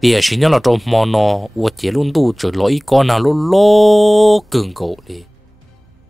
bia sĩ nhớ là trong mò nọ ua chế luôn tu trở lỗi con nào lúc lô cường cổ đi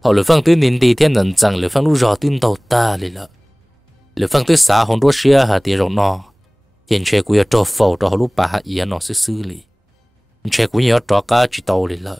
họ lệ phan tới nín đi thiên nần rằng lệ phan lúc rồi tin tàu ta đi là lệ phan tới xã hồng đô xia hà tiền rộng nọ hiện chế của cho phẩu cho họ lúc bà hạ ý nó sư sư đi chế của nhớ cho cá chỉ tàu đi là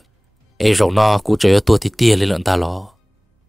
ai rộng nọ cũng chơi tôi thì tiền lên lợn ta lo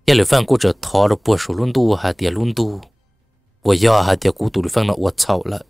也里饭过着逃了不少轮度还点轮度，我要还点孤独里饭那我操了，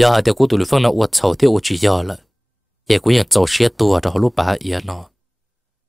giờ thì cô tụi phong nó uất sầu thì uất chỉ giờ lại giờ cũng nhận sầu xe tua rồi lúc bà ý nó.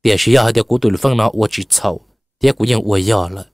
Tiền sĩ giờ thì cô tụi phong nó uất chỉ sầu thì cũng nhận uất giờ lại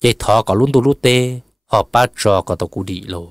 giờ thọ có luôn tụi lúc tê họ ba trò có tụi cô đi lộ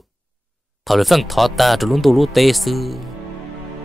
thọ tụi phong thọ ta rồi luôn tụi lúc tê sư.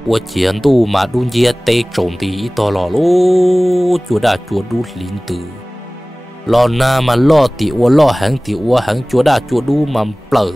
Uất chiến tu mà luôn dê tê trộn thì to lò lô, chúa đã chúa đu linh tử. Lo na mà lo thì uất lo hàng thì uất hàng chúa đã chúa đu mầm bờ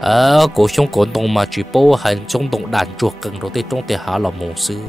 Ờ, ở cổ trong cổ đồng mà chỉ bố hành trong đồng đàn chuột cần đầu tiên trong thể hạ là mồ sư.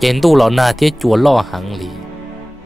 Chén tu là na thiết chùa lo hàng lì.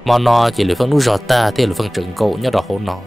Mà nó chỉ lưỡi phần núi giọt ta thế lưỡi phần trận cầu nhớ đỏ hổ nó.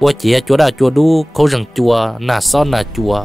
Qua chỉ chùa đã chùa đu khâu rừng chùa na so na chùa.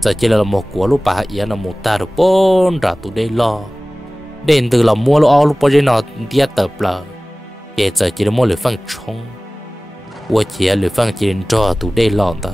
Giờ chỉ là một của lúc bà ý là một ta được bốn ra tụ đây lo. Đến từ là mua lo lúc bao giờ nó tia tập là. Giờ chỉ là mua lưỡi phân chung, qua chỉ lưỡi phân chỉ đến cho tụ đây lo ta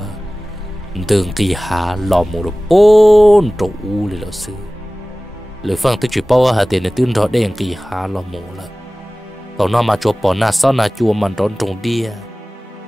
tương kỳ hạ lò mù đồ bốn trâu u lì lò sư. Lửa phăng tôi chỉ bao hà tiền để tương rõ đây kỳ hạ lò mù là. Tàu nó mà chùa bỏ na sao na chùa mà đón trồng đia.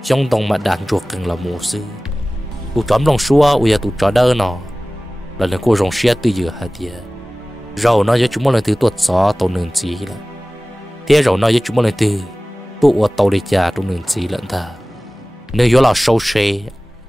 Trong đồng mà đàn chuột cần là mù sư. Tụ chóm lòng xua ui dạ tụ chó đơ nó là nó cô rong xe từ giữa hà tiền rồi nó cho chúng mình lần thứ tuột gió tàu nương gì là. Thế rồi nó với chúng lần thứ, tụ ở tàu đi cha trong nương xí lẫn thà. Nơi yếu là sâu xe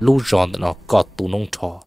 lu giòn nó có tu nông trò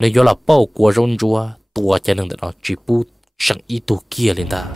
nếu giờ là bao của rong rùa tua cho nên nó chỉ bu sang ít tu kia lên ta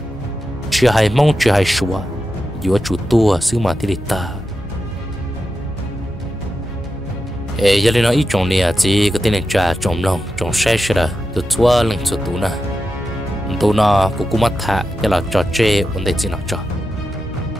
chưa hay mong chưa hay xua yo chủ tua xứ mà thì ta ê giờ nó ít trồng nè chỉ cái tên này trả trồng lòng trồng xe xe là từ tua lên từ tu na tu na cũng cũng mất thà cho là trò chơi vấn đề gì nào trò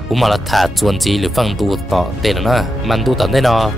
cũng mà là thà chuẩn gì để phăng tu tỏ tên là nó mang tu tỏ tên nó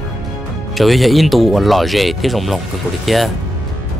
cho bây giờ in tu ở lò rể thì rồng lòng cũng có được kia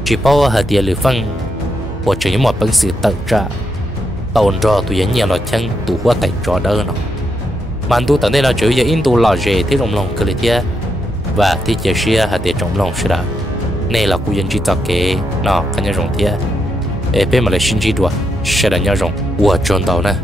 chỉ bao hạt tiền lửa phăng hoặc chỉ những một bằng sự tự trả tồn cho tụi những nhà lò chân tụ hoa tại trò đỡ nó. Mà tu tỏ đây là chỉ bây giờ in tu lò rể thì rồng lòng có được kia và thì chỉ xia hạt tiền rồng lòng sẽ là này là cụ dân chỉ tao kế, nó cái nhà rồng kia ê bên mà lại xin chỉ đùa, sẽ là nhà rồng của tròn tàu nè.